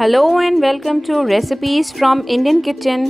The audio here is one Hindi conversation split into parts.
Hello and welcome to recipes from Indian kitchen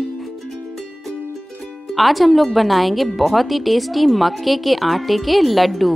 आज हम लोग बनाएँगे बहुत ही टेस्टी मक्के के आटे के लड्डू।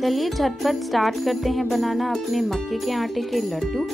चलिए झटपट स्टार्ट करते हैं बनाना अपने मक्के के आटे के लड्डू।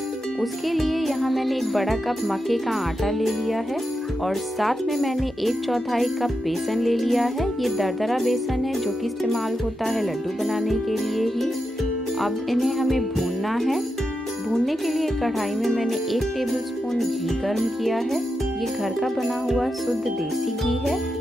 उसके लिए यहाँ मैंने एक बड़ा कप मक्के का आटा ले लिया है और साथ में मैंने एक चौथाई कप बेसन ले लिया है। ये दरदरा बेसन है जो कि इस्तेमाल होता है लड्डू बनाने के लिए ही। अब इन्हें हमें भूनना है। भूनने के लिए कढ़ाई में मैंने एक टेबलस्पून घी गर्म किया है। ये घर का बना हुआ शुद्ध देसी घी है।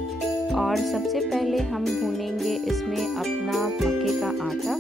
और सबसे पहले हम भूनेंगे इसमें अपना मक्के का आटा।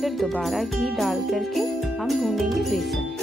फिर दोबारा घी डाल करके हम भूनेंगे बेसन।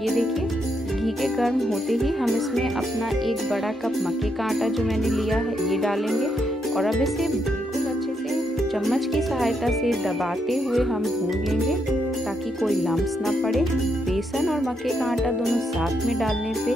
ये देखिए, घी के गर्म होते ही हम इसमें अपना एक बड़ा कप मक्के का आटा जो मैंने लिया है, ये डालेंगे। और अब इसे बिल्कुल अच्छे से चम्मच की सहायता से दबाते हुए हम भून लेंगे। ताकि कोई लम्स ना पड़े। बेसन और मक्के का आटा दोनों साथ में डालने पे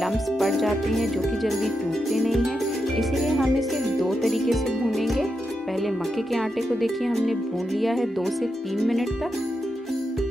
लम्स पड़ जाते हैं, जो कि जल्दी टूटते नहीं हैं। इसीलिए हम इसे दो तरीके से भूनेंगे। पहले मक्के के आटे को देखिए, हमने भून लिया है दो से तीन मिनट तक।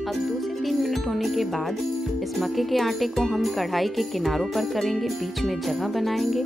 अब दो से तीन मिनट होने के बाद इस मक्के के आटे को हम कढ़ाई के किनारों पर करेंगे, बीच में जगह बनाएँगे।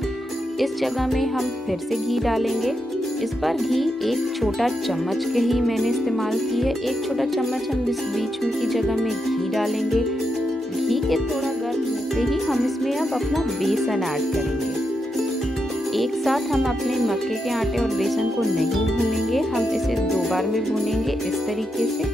इस जगह में हम फिर से घी डालेंगे। इस बार घी एक छोटा चम्मच के ही मैंने इस्तेमाल की है। एक छोटा चम्मच हम इस बीच में की जगह में घी डालेंगे। घी के थोड़ा गर्म होते ही हम इसमें अब अपना बेसन ऐड करेंगे। एक साथ हम अपने मक्के के आटे और बेसन को नहीं भूनेंगे। हम इसे दो बार में भूनेंगे। इस तरीके से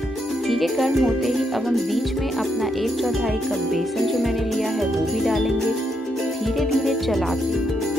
घी गर्म होते ही अब हम बीच में अपना एक चौथाई कप बेसन जो मैंने लिया है वो भी डालेंगे। धीरे धीरे चलाते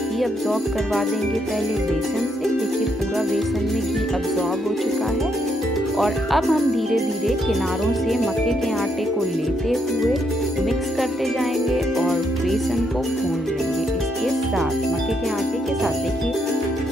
घी अब्जॉर्ब करवा देंगे पहले बेसन से। देखिए पूरा बेसन में घी अब्जॉर्ब हो चुका है और अब हम धीरे धीरे किनारों से मक्के के आटे को लेते हुए मिक्स करते जाएँगे और बेसन को भून लेंगे। इसके साथ मक्के के आटे के साथ देखिए,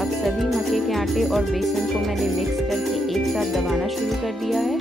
अब सभी मक्के के आटे और बेसन को मैंने मिक्स करके एक साथ दबाना शुरू कर दिया है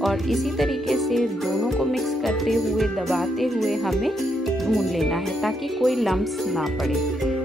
और इसी तरीके से दोनों को मिक्स करते हुए, दबाते हुए हमें भून लेना है ताकि कोई लम्ब ना पड़े।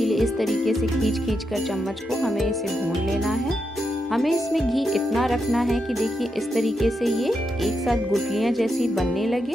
इसीलिए इस तरीके से खींच खींच कर चम्मच को हमें इसे भून लेना है। हमें इसमें घी इतना रखना है कि देखिए इस तरीके से ये एक साथ गुटलियाँ जैसी बनने लगे।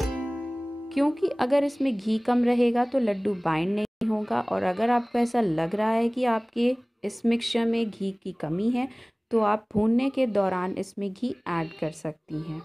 क्योंकि अगर इसमें घी कम रहेगा तो लड्डू बाइंड नहीं होगा और अगर आपको ऐसा लग रहा है कि आपके इस मिक्सचर में घी की कमी है तो आप भूनने के दौरान इसमें घी ऐड कर सकती हैं।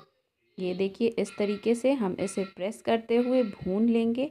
ये देखिए इस तरीके से हम इसे प्रेस करते हुए भून लेंगे।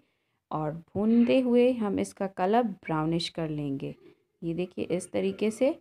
और भूनते हुए हम इसका कलर ब्राउनिश कर लेंगे। ये देखिए, इस तरीके से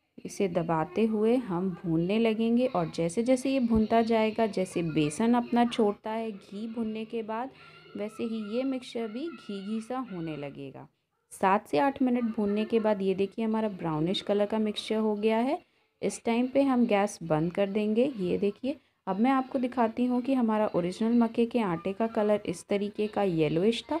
इसे दबाते हुए हम भूनने लगेंगे और जैसे जैसे ये भूनता जाएगा, जैसे बेसन अपना छोड़ता है घी भुनने के बाद, वैसे ही ये मिक्सचर भी घी घी सा होने लगेगा। सात से आठ मिनट भूनने के बाद ये देखिए, हमारा ब्राउनिश कलर का मिक्सचर हो गया है। इस टाइम पे हम गैस बंद कर देंगे। ये देखिए, अब मैं आपको दिखाती हूँ कि हमारा ओरिजिनल मक्के के आटे का कलर इस तरीके का येलोइश था।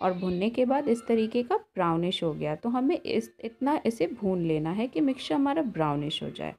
और भुनने के बाद इस तरीके का ब्राउनिश हो गया। तो हमें इस, इतना इसे भून लेना है कि मिक्सचर हमारा ब्राउनिश हो जाए।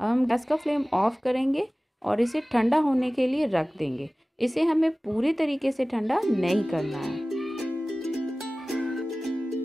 अब हम गैस का फ्लेम ऑफ़ करेंगे और इसे ठंडा होने के लिए रख देंगे। इसे हमें पूरी तरीके से ठंडा नहीं करना है।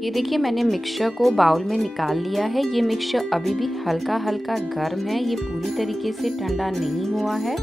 ये देखिए, मैंने मिक्सचर को बाउल में निकाल लिया है। ये मिक्सचर अभी भी हल्का हल्का गर्म है। ये पूरी तरीके से ठंडा नहीं हुआ है।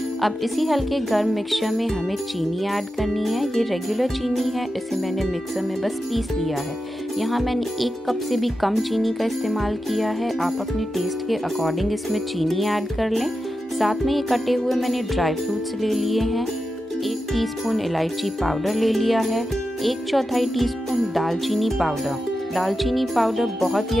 अब इसी हल्के गर्म मिक्सचर में हमें चीनी ऐड करनी है। ये रेगुलर चीनी है, इसे मैंने मिक्सर में बस पीस लिया है। यहाँ मैंने एक कप से भी कम चीनी का इस्तेमाल किया है। आप अपने टेस्ट के अकॉर्डिंग इसमें चीनी ऐड कर लें। साथ में ये कटे हुए मैंने ड्राई फ्रूट्स ले लिए हैं। एक टीस्पून इलायची पाउडर ले लिया है। एक चौथाई टीस्पून दालचीनी पाउडर दालचीनी पाउडर बहुत ही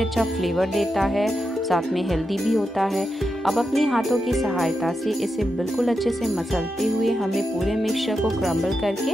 अच्छा फ्लेवर देता है। साथ में हेल्दी भी होता है। अब अपने हाथों की सहायता से इसे बिल्कुल अच्छे से मसलते हुए हमें पूरे मिक्सचर को क्रम्बल करके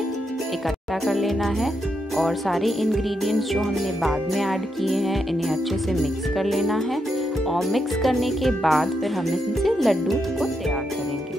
इकट्ठा कर लेना है और सारे इंग्रेडिएंट्स जो हमने बाद में ऐड किए हैं, इन्हें अच्छे से मिक्स कर लेना है और मिक्स करने के बाद फिर हम इनसे लड्डू को तैयार करेंगे।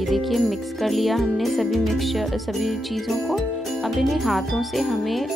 ये देखिए मिक्स कर लिया हमने सभी मिक्सचर सभी चीज़ों को। अब इन्हें हाथों से हमें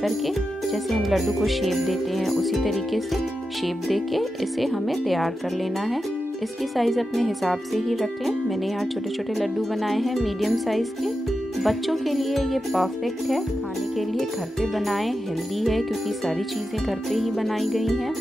क्वांटिटी में ले करके जैसे हम लड्डू को शेप देते हैं, उसी तरीके से शेप दे के इसे हमें तैयार कर लेना है। इसकी साइज़ अपने हिसाब से ही रख लें। मैंने यहाँ छोटे छोटे लड्डू बनाए हैं मीडियम साइज़ के। बच्चों के लिए ये परफेक्ट है। खाने के लिए घर पे बनाएँ हेल्दी है क्योंकि सारी चीज़ें घर पे ही बनाई गई हैं।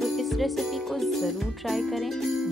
तो इस रेसिपी को ज़रूर ट्राई करें।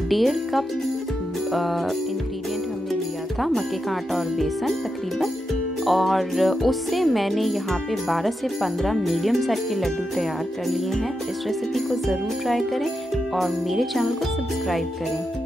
डेढ़ कप इंग्रेडिएंट हमने लिया था, मक्के का आटा और बेसन तकरीबन और उससे मैंने यहाँ पे 12 से 15 मीडियम साइज़ के लड्डू तैयार कर लिए हैं। इस रेसिपी को ज़रूर ट्राई करें और मेरे चैनल को सब्सक्राइब करें।